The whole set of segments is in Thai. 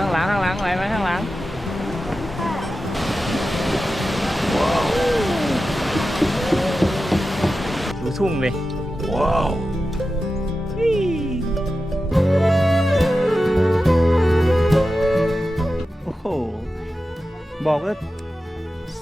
ข้างหลังข้างหลังไหลไหมข้างหลังดูทุ่งเลยว้าวโอ้โห บอกว่า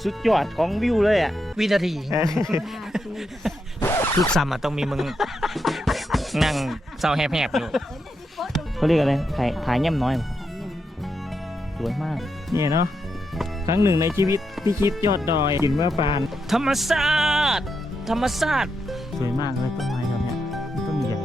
สุดยอดของวิวเลยอะ วินาที ทุกซัมอะต้องมีมึง นั่งเศร้าแหบๆอยู่เขาเรียกอะไรถ่ายถ่ายย่ำน้อยเหรอ สวยมาก เนี่ยเนาะครั้งหนึ่งในชีวิตพี่คิดยอดดอยกินเมื่อปาน ธรรมศาสตร์ธรรมศาสตร์สวยมากเลยต้นไม้ครับเนี่ยต้นใหญ่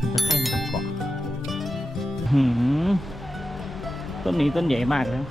มันจะแค่มากับเกาะหืมต้นนี้ต้นใหญ่มากแล้ว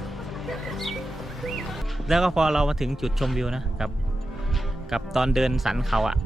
แล้วก็พอเรามาถึงจุดชมวิวนะกับ กับตอนเดินสันเขาอะ่ะ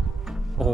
โอ้โห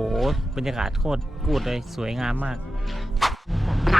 บรรยากาศโคตรกูดเลยสวยงามมาก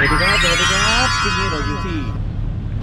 วัสดีครับ สวัสดีครับคลิปนี้เราอยู่ที่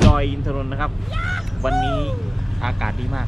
ดอยอินทนนท์นะครับ วันนี้อากาศดีมาก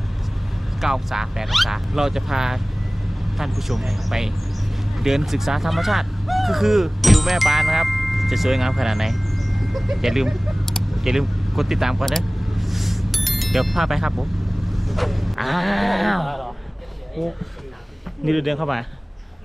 9องศา8องศา เราจะพาท่านผู้ชมไปเดินศึกษาธรรมชาติ ก็คือวิวแม่ปานนะครับ จะสวยงามขนาดไหน อย่าลืม อย่าลืมกดติดตามก่อนนะเดี๋ยวพาไปครับผม อ้าว นี่เราเดินเข้ามา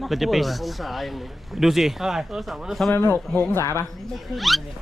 เราจะไปองศาอย่างนี้ดูสิเท่าไหร่เออสามวันทำไมมันหกหกองศาปะไม่ขึ้นเลย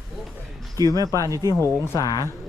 กิวแม่ปานอยู่ที่หกองศา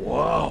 ว้าว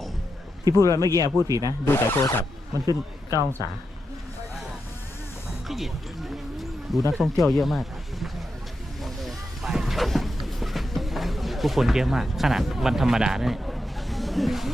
ที่พูดไปเมื่อกี้อะพูดผิดนะ ดูจากโทรศัพท์มันขึ้นเก้าองศาพี่หยิบดูนักท่องเที่ยวเยอะมากผู้คนเยอะมาก ขนาดวันธรรมดาเนี่ย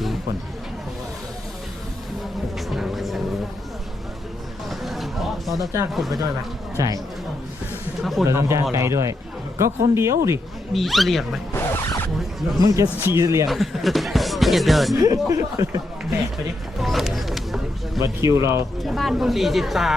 ดูผู้คน ต้องจ้างคนไปด้วยไหมใช่ถ้าคนเราต้องจ้างพอๆไกด์ด้วย ก็คนเดียวดิ มีเสลียงไหมมึงจะขี่เรียงเกียเดินแบกไปดิบัตรคิวเราที่บ้านบุญสี่สิบสา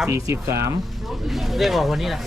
ม43เรียกออกวันนี้แหละ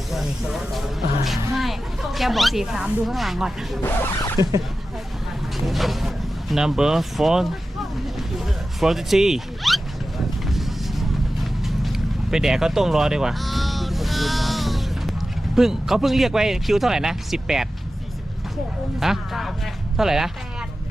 ให้แกบอกสี่สามดูข้างหลังก่อน number four forty three ไปแดกก็ต้มรอดีกว่าเพิ่งเขาเพิ่งเรียกไว้คิวเท่าไหร่นะสิบแปดฮะเท่าไหร่นะ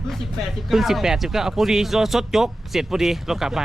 เพิ่งสิบแปดสิบเพิ่งสิบแปดสิบเก้าพอดีเราสดยกเสร็จพอดีเรากลับมา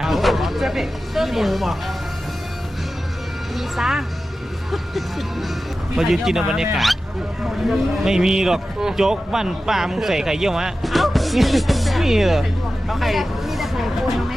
หมูบอกมีสร้างมายืนกินเอาบรรยากาศ ไม่มีหรอกโจ๊กบ้านป้ามึงใส่ไข่เยี่ยวมะนี่เหรอเขาใครมีแต่ไข่คนเอาไหม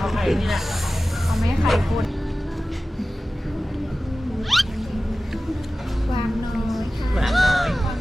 เขาใครนี่แหละเอาไหมไข่คน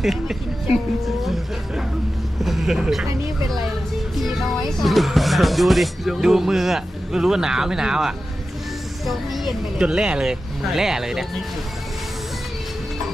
อยอันนี้เป็นอะไรพีน้อยค่ะดูดิ ดูมืออะไม่รู้ว่าหนาวไม่หนาวอะโจ๊กนี่เย็นไปเลยจนแร่เลยมือแร่เลยเนี่ย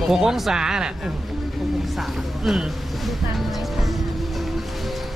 หกองศาน่ะองศาอืมดูตามน้อยค่ะ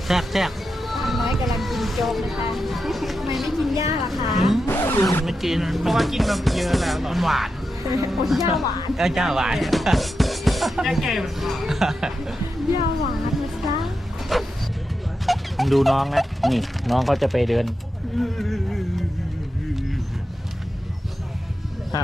แซ่บแซ่บตามน้อยกำลังกินโจ๊กนะคะทำไมไม่กินหญ้าล่ะคะอืมไม่กินเพราะว่ากินมาเยอะแล้วมันหวานคนหญ้าหวาน เออจ้าหวาน แก่แก่มันหวานหญ้าหวานนะจ๊ะดูน้องนะ นี่ น้องเขาจะไปเดิน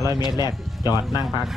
500 เมตรแรก จอดนั่งพัก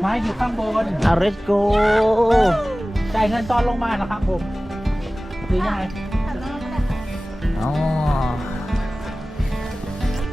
ไม้อยู่ข้างบนอาริสโกจ่ายเงินตอนลงมานะครับผมหรือยังไงอ๋อ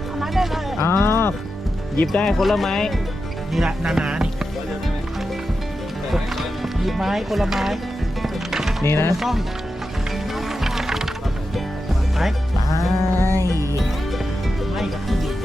เอามาได้เลย อ๋อห ยิบได้คนละไม้นี่ละนานานี่หยิบไม้คนละไม้นี่นะต้องไปไปไม่กับพี่หยิบ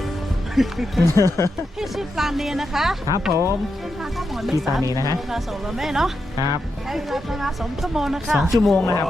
พี่ชื่อปลาเนียนนะคะ ครับผมเส้นทางทั้งหมดพี่ปลาเนียนนะฮะเวลาส่งเราแม่เนาะครับใช้เวลาประมาณสองชั่วโมงนะคะสองชั่วโมงนะครับ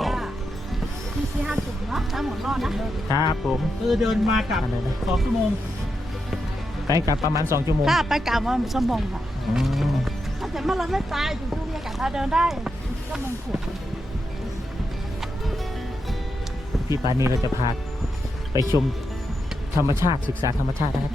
ที่สี่ห้าจุดเนาะทั้งหมดรอดนะครับผมคือเดินมากลับอะไรนะสองชั่วโมง ไปกลับประมาณ 2 ชั่วโมงถ้าไปกลับว่าชั่วโมงค่ะอืมถ้าแต่เมื่อเราไม่ตายอยู่ที่นี่กันถ้าเดินได้ก็มึงขวดพี่ปานีเราจะพาไปชมธรรมชาติศึกษาธรรมชาตินะครับ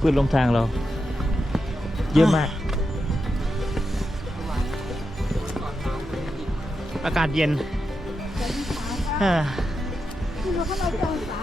พืชลงทางเรา เยอะมาก อากาศเย็นอ่า ที่เราเข้ามาเจอสา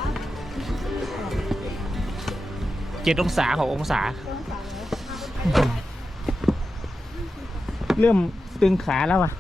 เจ็ดองศาหกองศาเจอสาเริ่มตึงขาแล้วอะ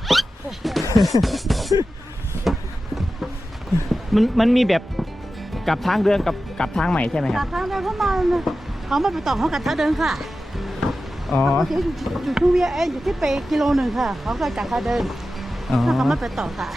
มันมันมีแบบกลับทางเดินกับกลับทางใหม่ใช่ไหมคจารักบ ทางเดินเข้ามาเนี่ยเขาไม่ไปต่อเขากัดท่าเดินค่ะอ๋อ เขาอยู่อยู่ทูเวียเองอยู่ที่เปกิโลหนึ่งค่ะ เขาก็กัดท่าเดินอ๋อถ้าเขาไม่ไปต่อค่ะ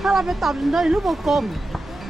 ถ้าเราไปต่อเดินรูปวงกลม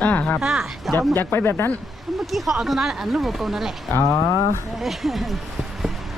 อ่าครับ ค่ะอยากอยากไปแบบนั้นเมื่อ กี้เขาเอาตรงนั้นแหละอันรูปวงกลมนั่นแหละอ๋อ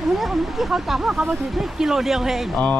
เมื่อกี้เมื่อกี้เขาจับเพราะเขามาถึงที่กิโลเดียวเองอ๋อ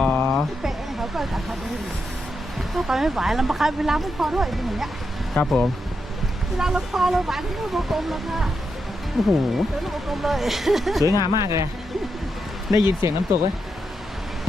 ที่เปเองเขาก็กัดท่าเดินก็ไปไม่ไหวแล้วมาคายเวลาไม่พอด้วยเป็นอย่างเงี้ยครับผมเวลาเราพอเราไหวที่รูปวงกลมแล้วค่ะโอ้โหเดินรูปวงกลมเลย สวยงามมากเลย ได้ยินเสียงน้ำตกไหม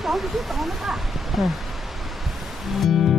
สองอยู่ที่สองนะคะเ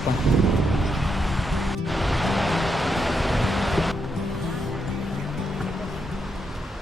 กอะ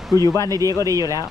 กูอยู่บ้านดีๆก็ดีอยู่แล้ว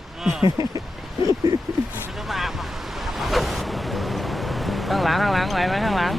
ข้างหลังข้างหลังไหวไหมข้างหลัง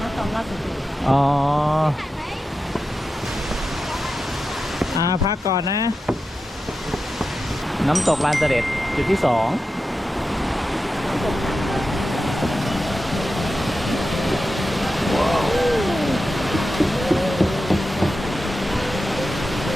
มาสองล่าสุดอ๋ออ่าพักก่อนนะ น้ำตกลานเสด็จจุดที่สอง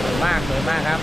สวยมากสวยมากครับ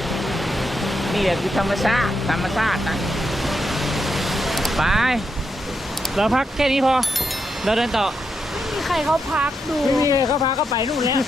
นี่แหละคือธรรมชาติธรรมชาตินะ ไป เราพักแค่นี้พอ เราเดินต่อ มีใครเขาพักดูไม่มีเลยเขาพาเขาไปนู่นแล้ว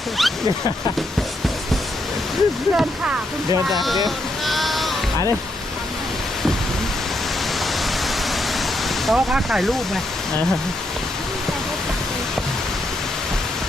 เดินค่ะคุณเดินจ้ะเดินไป เลยเขาพักถ่ายรูปไงเออ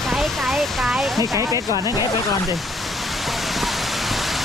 ไกด์ไกด์ไกด์ให้ไกด์ไปก่อนนะไกด์ไปก่อนเลย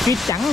ฟิตจัง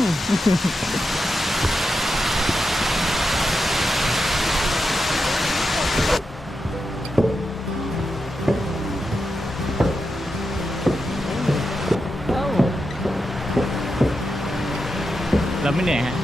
เราไม่เหนื่อยฮะ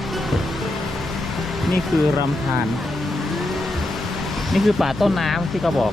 นี่คือรำธาร นี่คือป่าต้นน้ำที่เขาบอก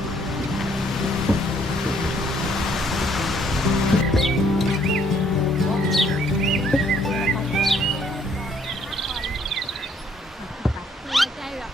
ใจแบบ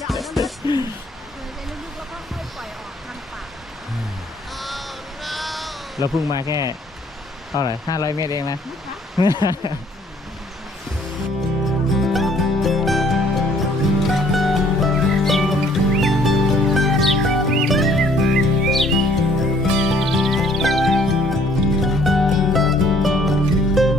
จะเอาน้ำเลยใจลึกๆแล้วก็ค่อยปล่อยออกทางปากเราเพิ่งมาแค่เท่าไหร่ห้าร้อยเมตรเองนะ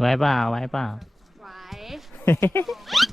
ไว้เปล่าไว้เปล่า ไหว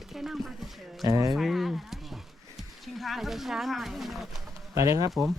แค่นั่งพักเฉยเออๆอาจจะช้าหน่อยไปเลยครับผม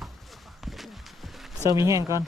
เซอร์มีแห้งก่อน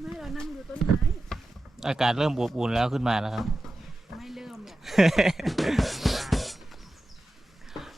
ไม่เรานั่งดูต้นไม้อากาศเริ่มอบอุ่นแล้วขึ้นมาแล้วครับ ไม่เริ่มเนี่ย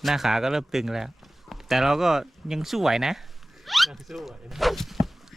หน้าขาก็เริ่มตึงแล้ว แต่เราก็ยังสู้ไหวนะ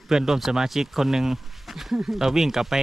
เพื่อนร่วมสมาชิกคนหนึ่ง เราวิ่งกลับไป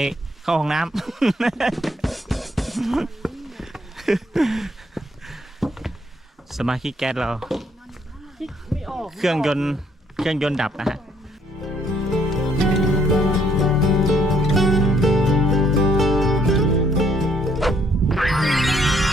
เข้าห้องน้ำ สมาชิกแก๊สเราไม่ออกเครื่องยนต์เครื่องยนต์ดับนะฮะ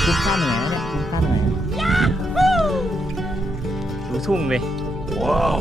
คุ้มค่าเหนื่อยนะเนี่ยคุ้มค่าเหนื่อยดูทุ่งเลย ว้าว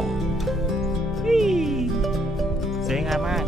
สวยงามมาก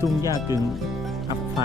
ทุ่งหญ้ากึ่งอัพไฟ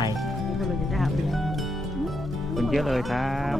ก็เลยจะได้ไปแล้วคนเยอะเลยครับ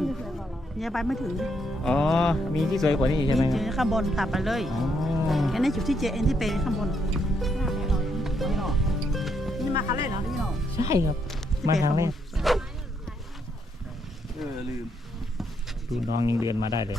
เนี่ยไปไม่ถึงอ๋อ มีที่สวยกว่านี้อีกใช่ไหมครับนี่ข้างบนตัดไปเลยอ๋ออันนี้จุดที่เจเอ็นที่เป็นข้างบนนี่มาครั้งแรกเหรอนี่เนาะใช่ครับ มาครั้งแรก ดูน้องยังเดินมาได้เลย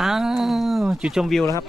อ้าวจุดชมวิวแล้วครับ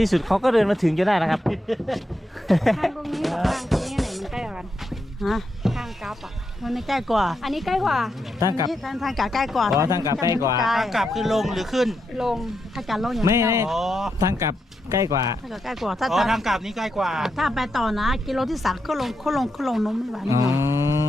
ที่สุดเขาก็เดินมาถึงจนได้นะครับ ข้างตรงนี้กับข้างตรงนี้ไหนมันใกล้กว่ากันฮะข้างกราฟอะมันไม่ใกล้กว่าอันนี้ใกล้กว่าตั้งกับทางทางกลับใกล้กว่าอ๋อทางกลับใกล้กว่า ทางกลับคือลงหรือขึ้น ลง ถ้าการลงอย่างไม่เดียวไม่อ๋อ ทางกลับใกล้กว่า ถ้าเกิดใกล้กว่าถ้าอ๋อถ้าทางกลับนี้ใกล้กว่าถ้าไปต่อนะ กิโลที่สามก็ลงก็ลงก็ลงน้มไม่ไหวแน่อ๋อนอน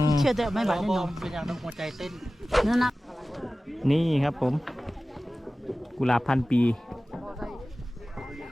พี่เชื่อเถอะไม่ไหวแน่นอนเป็นอย่างต้องหัวใจเต้นนั่นนะนี่ครับผม กุหลาบพันปี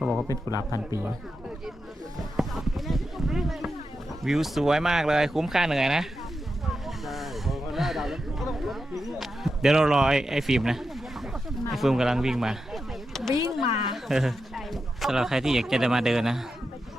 เขาบอกว่าเป็นกุหลาบพันปี วิวสวยมากเลยคุ้มค่าเหนื่อยนะ เดี๋ยวเรารอไอ้ไอ้ฟิล์มนะ ไอ้ฟิล์มกำลังวิ่งมา วิ่งมาสำหรับใครที่อยากจะมาเดินนะ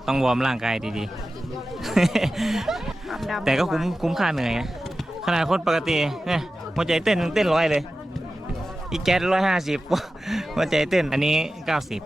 ต้องวอร์มร่างกายดีๆแต่ก็คุ้มคุ้มค่าเหนื่อยนะขนาดคนปกติเนี่ยหัวใจเต้นยังเต้นร้อยเลย อีกแก๊สร้อยห้าสิบหัวใจเต้นอันนี้เก้าสิบ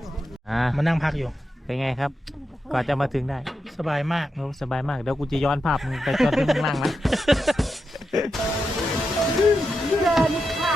อ่ามานั่งพักอยู่ เป็นไงครับกว่อนจะมาถึงได้สบายมาก โอ้สบายมาก เดี๋ยวกูจะย้อนภาพมึงไปจนถึงข้างล่างนะเดินค่ะ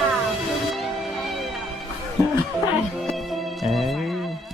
เอ้ย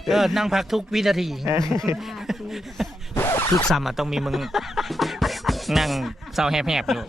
ก็นั่งพักทุกวินาที ทุกซ้ำอะต้องมีมึง นั่งเศร้าแหบๆอยู่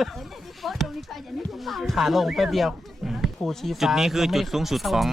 ขาลงแป๊บเดียวอืมภูชีฟ้าจุดนี้คือจุดสูงสุดของ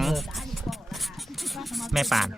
แม่ป่าน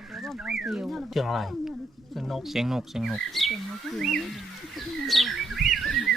เสียงอะไร เสียงนก เสียงนก เสียงนก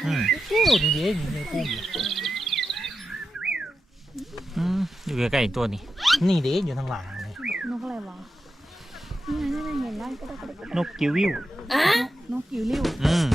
อืมโอ้นี่ดีนี่ในปุ่มอืมอยู่ใกล้ๆอีกตัวนี่ นี่ดีอยู่ทางหลังเลยนกอะไรวะนี่ไงนี่ไงเห็นได้ก็ได้ก็ได้นกกิววิวนกกิ๋วริ้วอืม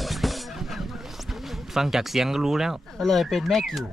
ฟังจากเสียงก็รู้แล้ว ก็เลยเป็นแม่กิ่ว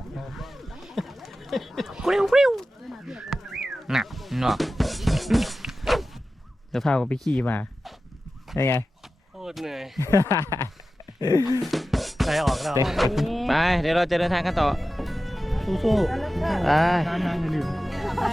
กริ้วกริ้วหนักหนอก เดี๋ยวพาก็ไปขี่มาได้ไง โคตรเหนื่อยใจออกแล้วเดี๋ยวไป เดี๋ยวเราจะเดินทางกันต่อสู้ไปๆน้ำน้ำดื่ม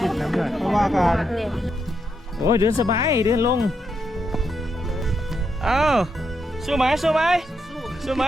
จิบน้ำด้วยเพราะว่าการโอ้ยเดินสบาย เดินลง เอ้าสู้ไหมสู้ไหมสู้ไหม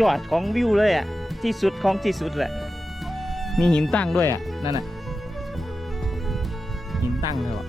ยอดของวิวเลยอะ ที่สุดของที่สุดแหละ มีหินตั้งด้วยอะ นั่นน่ะ หินตั้งเลยว่ะ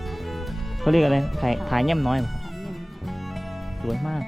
เขาเรียกอะไรถ่ายถ่ายเย่ำน้อยป่ะสวยมาก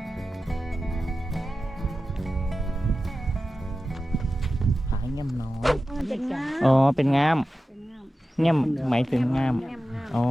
ถ่ายเย่ำน้อยมันเป็นงามอ๋อ เป็นงามเป็นงามเง่ำหมายถึงงามงามงามอ๋อ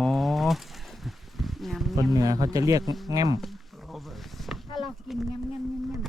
งามคนเหนือเขาจะเรียกแง่มถ้าเรากินงามงามงามงาม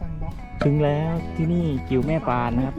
สั่งบล็อก ถึงแล้วที่นี่กิวแม่ปานนะครับ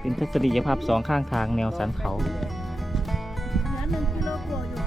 เป็นทัศนียภาพสองข้างทางแนวสันเขาแล้วหนึ่งกิโลกว่าอยู่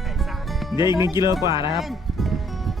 ไข่ซ่าเดี๋ยวอีกหนึ่งกิโลกว่านะครับ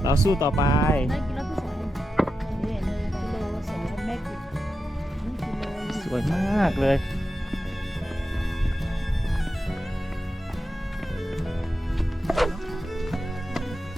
เราสู้ต่อไปได้กิโลที่สองเองเนี่ยกิโลสองเมตรกิโลสวยมากเลย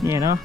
เนี่ยเนาะ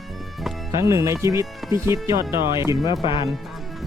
ครั้งหนึ่งในชีวิตที่คิดยอดดอยกินแม่ปาน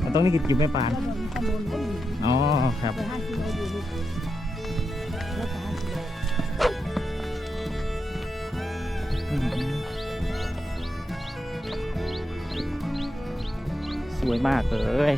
อะตรงนี้คือกินแม่ปานข้างบนข้างบนก็มีอ๋อครับไปห้ากิโลอยู่ลูกแล้วก็ห้ากิโลอืมสวยมากเลย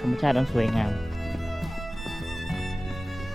ธรรมชาติต้องสวยงาม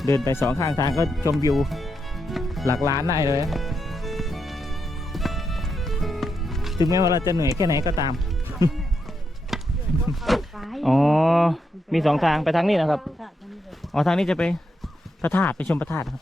เดินไปสองข้างทางก็ชมวิว หลักล้านได้เลย ถึงแม้ว่าเราจะเหนื่อยแค่ไหนก็ตาม อ๋อ มีสองทางไปทางนี้นะครับ อ๋อ ทางนี้จะไปพระธาตุไปชมพระธาตุครับ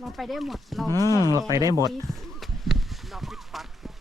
เราไปได้หมด เราอืมเราไปได้หมด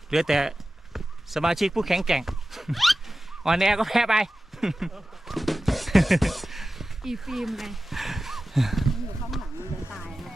เหลือแต่สมาชิกผู้แข็งแกร่ง อ่อนแอก็แพ้ไป อีฟิล์มไงอยู่ข้างหลังมันจะตายนะ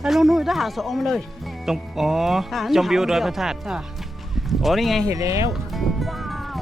แล้วลุงนุ้ยต้องหาสองมาเลยตรงอ๋อค่ะจมวิวดอยพระธาตุอะอ๋อนี่ไงเห็นแล้วว้าว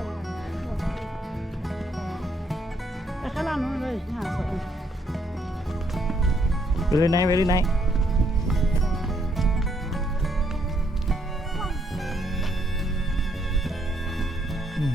ไปข้างล่างนู้นเลยหาสองไปเลยไหนไปเลยไหนอืม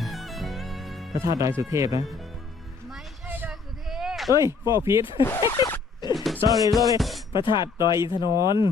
พระธาตุดอยสุเทพนะไม่ใช่ดอยสุ เอ้ยบอกผิด sorry sorry พระธาตุดอยอินทนนท์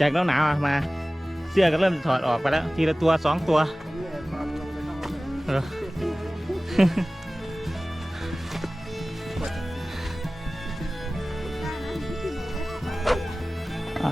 จากหนาวมา เสื้อก็เริ่มถอดออกไปแล้ว ทีละตัวสองตัว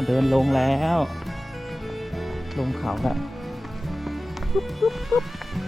เดินลงแล้ว ลงเขาแล้ว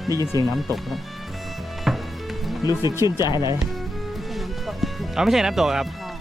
ได้ยินเสียงน้ำตกแล้วรู้สึกชื่นใจเลยไม่ใช่น้ำตกอ๋อไม่ใช่น้ำตกครับอะ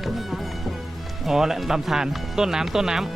เดี๋ยวมันมาหลายตัวอ๋อและลำธารต้นน้ำต้นน้ำ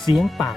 เสียงป่า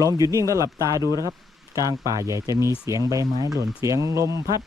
ลองหยุดนิ่งแล้วหลับตาดูนะครับ กลางป่าใหญ่จะมีเสียงใบไม้หล่นเสียงลมพัด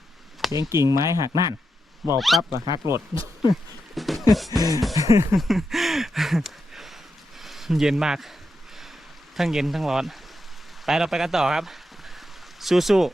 เสียงกิ่งไม้หักนั่นบอกปั๊บก็หักหลด เย็นมาก ทั้งเย็นทั้งร้อน ไปเราไปกันต่อครับ สู้ๆ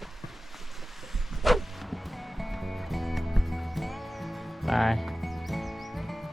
ไป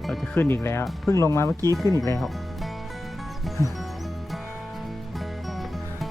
เราจะขึ้นอีกแล้วเพิ่งลงมาเมื่อกี้ขึ้นอีกแล้ว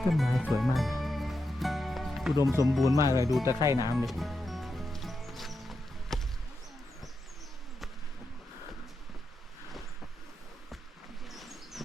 ต้นไม้สวยมาก อุดมสมบูรณ์มากเลยดูตะไคร่น้ำเลย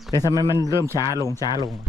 แต่ทำไมมันเริ่มช้าลงช้าลงอะ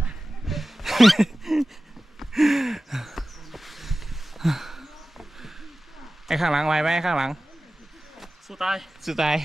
ไอ้ข้างหลังไหวไหมไอ้ข้างหลัง สู้ตายสุดท้าย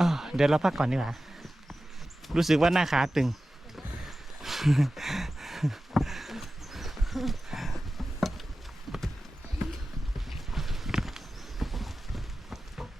อ้าวเดี๋ยวเราพักก่อนดีกว่า รู้สึกว่าหน้าขาตึง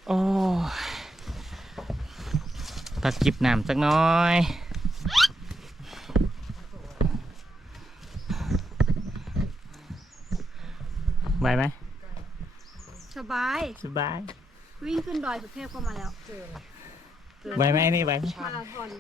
โอ้ยพักจิบน้ำสักหน้อย ไหวไหม สบาย สบาย วิ่งขึ้นดอยสุเทพก็มาแล้ว ไหวไหมไอ้นี่ไหวไหม มาราธอน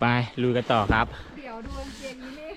ไปลุยกันต่อครับ เดี๋ยวดูกางเกงนี้นี่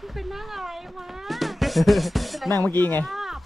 มันเป็นหน้าอะไรมานั่งเมื่อกี้ไงภาพ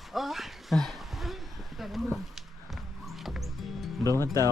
ดูกันต่อ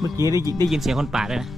เมื่อกี้ได้ยินได้ยินเสียงคนป่าด้วยนะ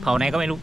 เผาไหนก็ไม่รู้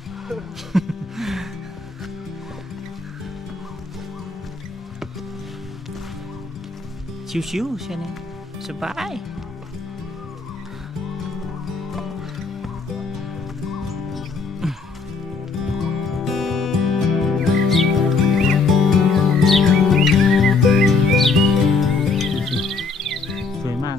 ชิวๆใช่ไหมสบาย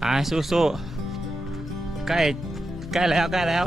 ไปสู้ๆใกล้ใกล้แล้วใกล้แล้ว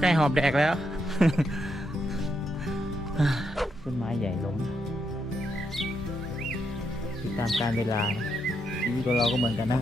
ใกล้หอบแดกแล้วต้นไม้ใหญ่ล้มติดตามการเวลาชีวิตของเราก็เหมือนกันนะ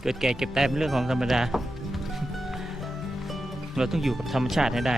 เกิดแก่เก็บตายเป็นเรื่องของธรรมดา เราต้องอยู่กับธรรมชาติให้ได้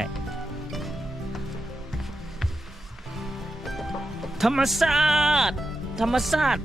ธรรมชาติธรรมชาติ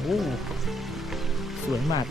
โอ้สวยมาก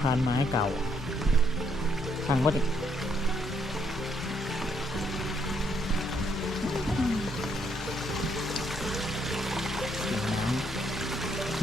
พานไม้เก่าทางวัด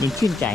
ยิงชื่นใจ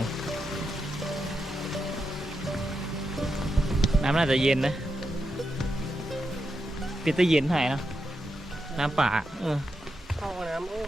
น้ำน่าจะเย็นนะ ปิดตะเย็นหายเนอะน้ำป่าเออ เข้าห้องน้ำโอ้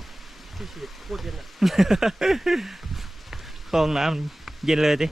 ที่ฉีดโคตรเย็นอะเข้าห้องน้ำเย็นเลยดิ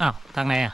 อ้าว ทางไหนอะ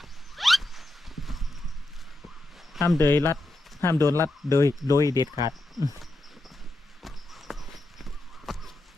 ห้ามเดยรัด ห้ามโดนรัดโดยโดยเด็ดขาดอืม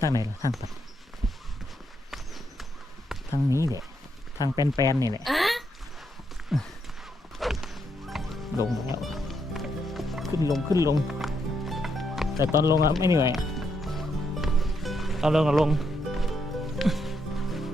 ทางไหนล่ะ ทางตัดทางนี้แหละ ทางแปลนๆนี่แหละ ลงแล้ว ขึ้นลงขึ้นลง แต่ตอนลงอะไม่เหนื่อย ตอนลงอะลง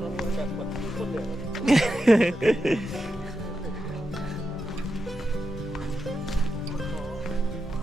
ลงแบบกดโคตรเหนื่อย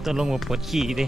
ตอนลงมาปวดขี่ดิ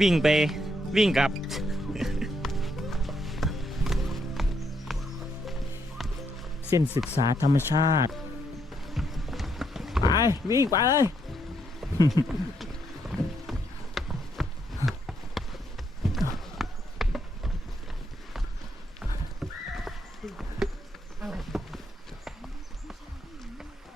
วิ่งไปวิ่งกลับเส้นศึกษาธรรมชาติไป วิ่งไปเลย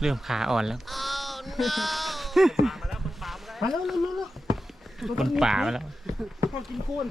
เริ่มขาอ่อนแล้วมาแล้วเร็วเร็วเร็วบนป่ามาแล้วคนกินคูน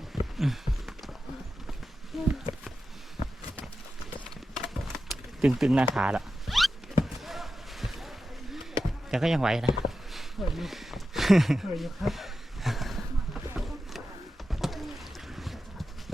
ตึงตึงๆหน้าขาแล้วแต่ก็ยังไหวนะเหนื่อยอยู่เหนื่อยอยู่ครับ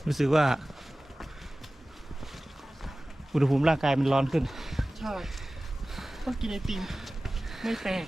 รู้สึกว่า อุณหภูมิร่างกายมันร้อนขึ้น ใช่ต้องกินไอติมไม่แตก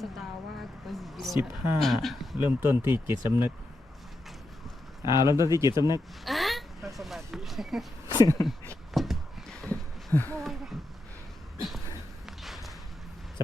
สตาร์ว่าไปหิวสิบห้าเริ่มต้นที่จิตสำนึก อ่า เริ่มต้นที่จิตสำนึกถ้าสมาธิ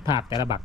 ภาพแต่ละบัก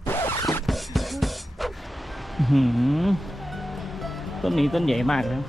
ต้นนี้ต้นใหญ่มากนะ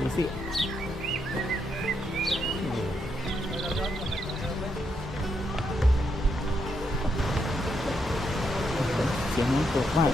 ดูสิเสียงมันโกมาก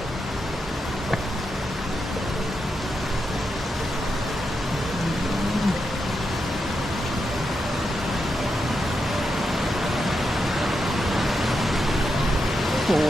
โอ้โห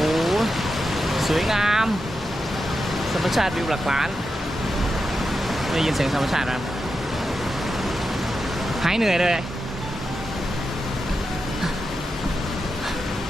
สวยงาม ธรรมชาติวิวหลักล้าน ได้ยินเสียงธรรมชาติไหมหายเหนื่อยเลย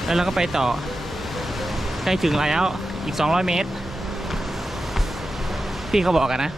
แล้วเราก็ไปต่อ ใกล้ถึงแล้ว อีก 200 เมตร พี่เขาบอกกันนะ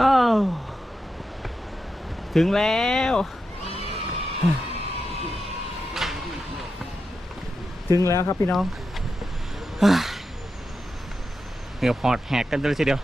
อ้าวถึงแล้ว ถึงแล้วครับพี่น้องเหงื่อพอดแหกกันเลยทีเดียว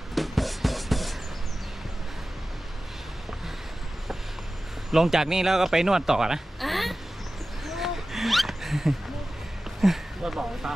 ลงจากนี่แล้วก็ไปนวดต่อนะนว่าบอกเปล่า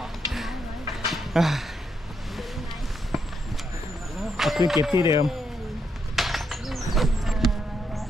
เอาคืนเก็บที่เดิม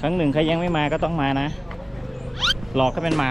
ครั้งหนึ่งใครยังไม่มาก็ต้องมานะ หลอกก็เป็นมา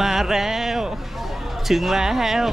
มาแล้ว ถึงแล้ว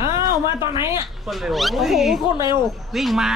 อ้าว มาตอนไหนอะคนเร็วโอ้โหโคตรเร็ว วิ่งมา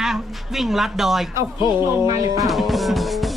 วิ่งลัดดอยโอ้โหลงมาเลยเปล่า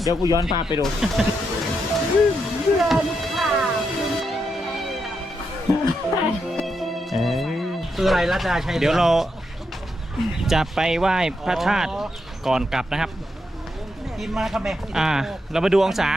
เดี๋ยวกูย้อนภาพไปดูเอ้ยคืออะไรลัดดาชัยเดี๋ยวเราจะไปไหว้พระธาตุก่อนกลับนะครับ กินมาครับแม่อ่า เรามาดูองศา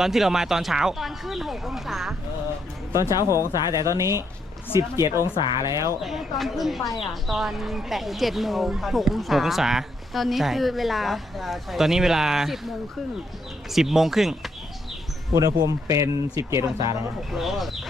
ตอนที่เรามาตอนเช้า ตอนขึ้น 6 องศาตอนเช้าหกองศาแต่ตอนนี้ 17 องศาแล้วตอนขึ้นไปอะ ตอนแปดเจ็ดโมงหกองศา 6องศา ตอนนี้ใช่ คือเวลาตอนนี้เวลา10โมงครึ่ง10โมงครึ่งอุณหภูมิเป็น 17 องศาแล้ว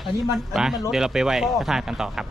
อันนี้มันไปอันนี้มันรถเดี๋ยวเราไปไหว้พระธาตุกันต่อครับ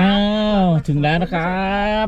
อ้าว ถึงแล้วนะครับ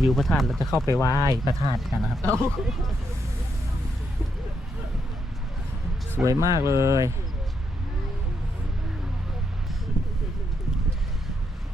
วิวพระธาตุเราจะเข้าไปไหว้พระธาตุกันนะครับ สวยมากเลย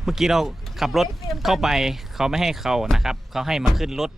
เมื่อกี้เราขับรถเข้าไปเขาไม่ให้เขานะครับ เขาให้มาขึ้นรถ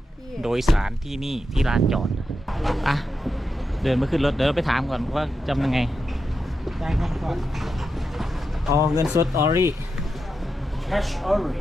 โดยสารที่นี่ที่ลานจอดอะเดินมาขึ้นรถเดี๋ยวเราไปถามก่อนว่าจำยังไงได้เงินก่อนอ๋อเงินสดออรี่ cash only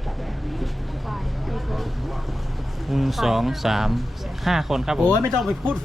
หนึ่งสองสามห้าคนครับผมโอ้ยไม่ต้องไปพูด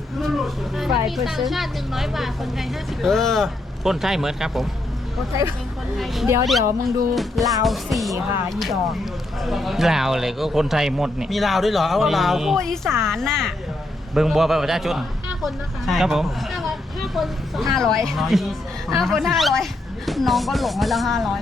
ฝ่ายต่างชาติหนึ่งร้อยบาท คนไทยห้าสิบเออคนไทยเหมือนครับผมคนไทยเป็นคนไทยเดี๋ยวเดี๋ยวมึงดูลาวสี่ค่ะอีดองลาวเลยก็คนไทยหมดนี่ มีลาวด้วยเหรอ เอาว่าลาว มี พูดอีสานน่ะเบิ่งบัวไปประชาชนห้าคนนะคะใช่ ครับผม ห้าร้อยห้าคนสองห้าร้อยน้อยยี่สิบห้าคนห้าร้อยน้องก็หลงไปแล้วห้าร้อย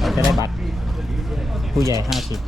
เราจะได้บัตร ผู้ใหญ่ห้าสิบ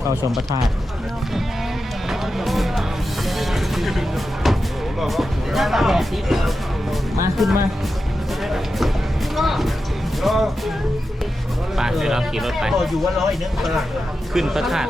เข้าชมพระธาตุมาขึ้นมาไปเดี๋ยวเราขี่รถไปโอ้อยู่ว่าร้อยนึงฝรั่งขึ้นพระธาตุ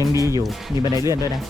ยังดีอยู่ มีบันไดเลื่อนด้วยนะ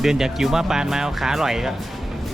เดินจากกิวมาปานมาเอาขาอร่อยก็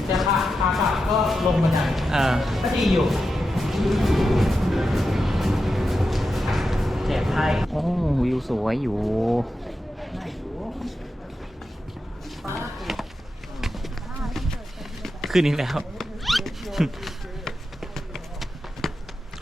จะพาพากลับก็ลงมาจากเออก็ดีอยู่แจกไทยโอ้วิวสวยอยู่ขึ้นอีกแล้ว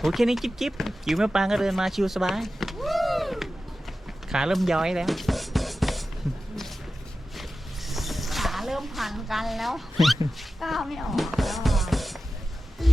โอเคนี่จิ๊บจิ๊บจิ๋วแม่ปางก็เดินมาชิวสบาย ขาเริ่มย้อยแล้ว ขาเริ่มพันกันแล้วก้าวไม่ออกแล้วอะ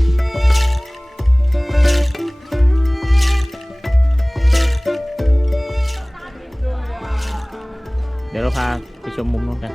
เดี๋ยวเราพาไปชมมุมนู้นกัน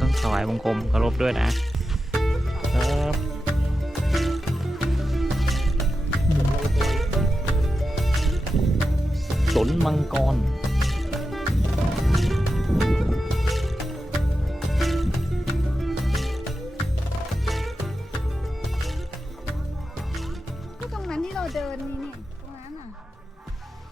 ต้องถวายบังคมเคารพด้วยนะ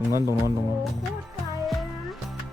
รงนั้นตรงนั้นตรงโอ้นั้นโคตรไกลเลยนะ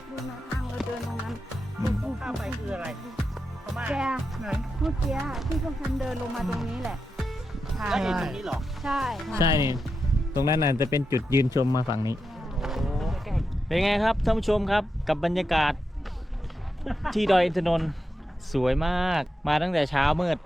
ดูนะทางเราเดินตรงนั้นอืม ข้ามไปคืออะไรพม่าแกไหนเมื่อกี้ที่พวกฉันเดินลงมาตรงนี้แหละทางแล้วเห็นตรงนี้เหรอใช่ค่ะใช่นี่ตรงนั้นน่ะจะเป็นจุดยืนชมมาฝั่งนี้ เป็นไงครับท่านผู้ชมครับกับบรรยากาศ ที่ดอยอินทนนท์สวยมากมาตั้งแต่เช้ามืด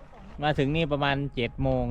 มาถึงนี่ประมาณ7จ็ดโมง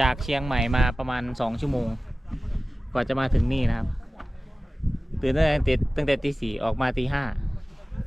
จากเชียงใหม่มาประมาณ 2 ชั่วโมง กว่าจะมาถึงนี่นะครับ ตื่นตั้งแต่ตีตั้งแต่ตีสี่ออกมาตีห้า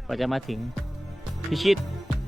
กว่าจะมาถึงพิชิต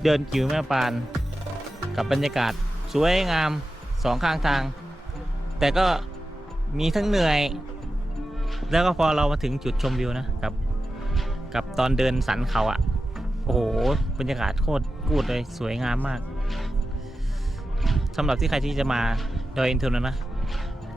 เดินกิวแม่ปาน กับบรรยากาศสวยงามสองข้างทาง แต่ก็มีทั้งเหนื่อย แล้วก็พอเรามาถึงจุดชมวิวนะกับ กับตอนเดินสันเขาอะ่ะ โอ้โห บรรยากาศโคตรกูดเลยสวยงามมากสำหรับที่ใครที่จะมาดอยอินทนนท์นะ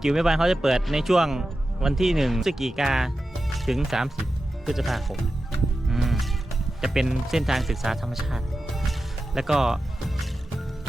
กิวแม่บ้านเขาจะเปิดในช่วงวันที่หนึ่งพฤศจิกาถึง 30พฤษภาคมจะเป็นเส้นทางศึกษาธรรมชาติ แล้วก็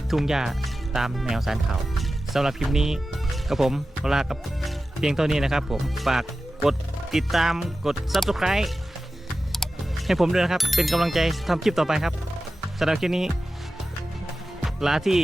ทุ่งหญ้าตามแนวสันเขาสำหรับคลิปนี้กับผมขอลากับเพียงเท่านี้นะครับผมฝากกดติดตามกด subscribe ให้ผมด้วยนะครับ เป็นกำลังใจทำคลิปต่อไปครับสำหรับคลิปนี้ลาที่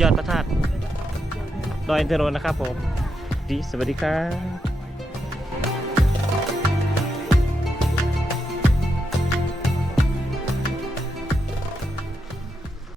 ยอดพระธาตุ ดอยอินทนนท์นะครับผมดีสวัสดีครับ